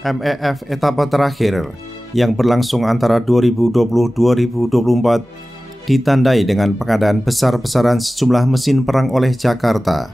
MEF etapa terakhir yang berlangsung antara 2020-2024 ditandai dengan pengadaan besar-besaran sejumlah mesin perang oleh Jakarta.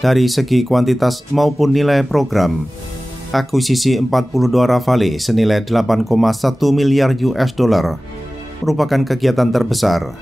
Dari segi kuantitas maupun nilai program, akuisisi 42 Rafale senilai 8,1 miliar US dollar merupakan kegiatan terbesar.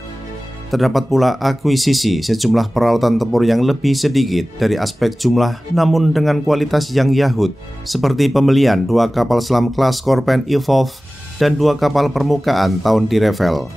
Terdapat pula akuisisi sejumlah peralatan tempur yang lebih sedikit dari aspek jumlah namun dengan kualitas yang yahut, seperti pembelian dua kapal selam kelas Scorpion Evolve dan dua kapal permukaan tahun di Revel.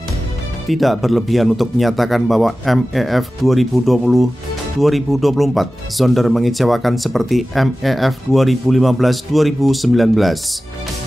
Tidak berlebihan untuk menyatakan bahwa MEF 2020-2024 Zonder mengecewakan seperti MEF 2015-2019.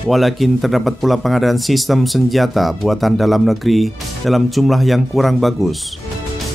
Walakin terdapat pula pengadaan sistem senjata buatan dalam negeri dalam jumlah yang kurang bagus.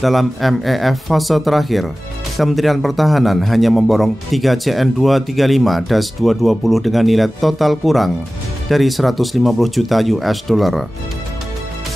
Dalam MEF fase terakhir, Kementerian Pertahanan hanya memborong 3 CN235-220 dengan nilai total kurang dari 150 juta US dollar.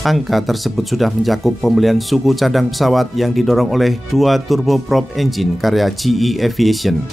Angka tersebut sudah mencakup pembelian suku cadang pesawat yang didorong oleh dua turboprop engine karya GE Aviation.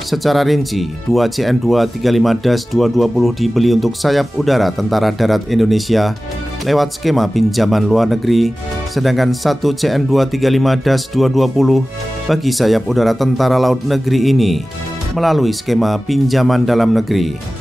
Secara rinci, 2 CN235-220 dibeli untuk sayap udara Tentara Darat Indonesia lewat skema pinjaman luar negeri, sedangkan 1 CN235-220 bagi sayap udara Tentara Laut Negeri ini melalui skema pinjaman dalam negeri.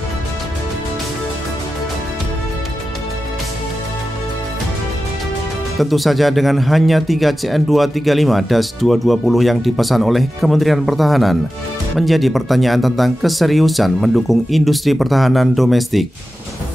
Tentu saja dengan hanya 3 CN235-220 yang dipesan oleh Kementerian Pertahanan, menjadi pertanyaan tentang keseriusan mendukung industri pertahanan domestik.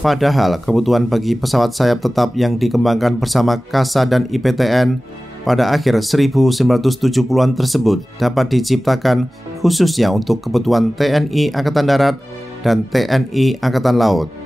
Padahal kebutuhan bagi pesawat sayap tetap yang dikembangkan bersama KASA dan IPTN pada akhir 1970-an tersebut dapat diciptakan khususnya untuk kebutuhan TNI Angkatan Darat dan TNI Angkatan Laut.